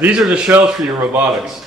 These are the shells for your robotics.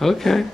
Okay.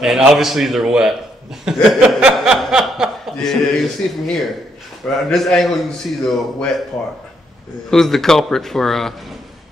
And obviously they're wet. Yeah, you can see from here. Right, on this angle, you can see the wet part. Who's the culprit for uh?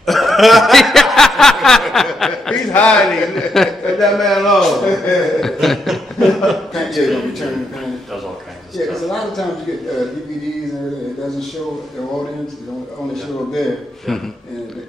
He's hiding. Let that man alone. Yeah, you're gonna return the painting. Does all kinds of Yeah, because a stuff. lot of times you get uh, DVDs and everything, it doesn't show the audience, it don't- only show up there. And,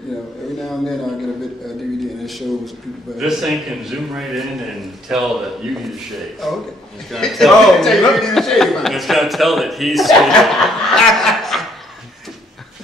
you know, every now and then I'll get a bit, uh DVD and it shows people. but- This thing can zoom right in and tell that you need to shave. Oh, okay. It's gonna tell, Oh, Tell you, look. you need to shave, man. it's gonna tell that he's shaving.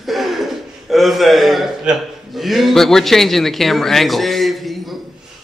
It'll say, Yeah. You. But we're changing the camera angles, shave, he-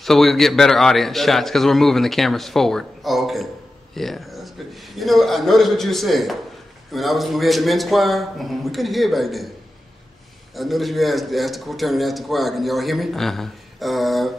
so we'll get better audience shots because we're moving the cameras forward. Oh, okay. Yeah. That's good. You know, I noticed what you said. When I was, when we had the men's choir, we couldn't hear back then. I noticed you asked, asked the, turn and asked the choir, can y'all hear me? Uh huh.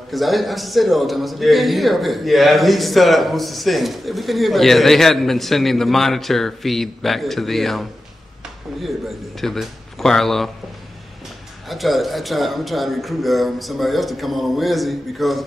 Because I, I used to say that all the time. I said, we Yeah, can't he, hear up here. yeah, he stood up, was to sing. Yeah, we couldn't hear back Yeah, then. they hadn't been sending the monitor feed back to the um Couldn't hear back then. to the choir loft. I try, I try, I'm trying to recruit um, somebody else to come on on Wednesday because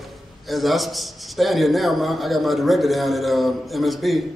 as I stand here now, my, I got my director down at uh, MSB,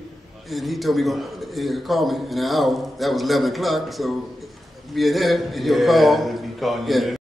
and he told me go, he'll call me in an hour. That was 11 o'clock, so be there, and he'll Yeah, call. he'll be calling you. Yeah.